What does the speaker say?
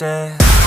monster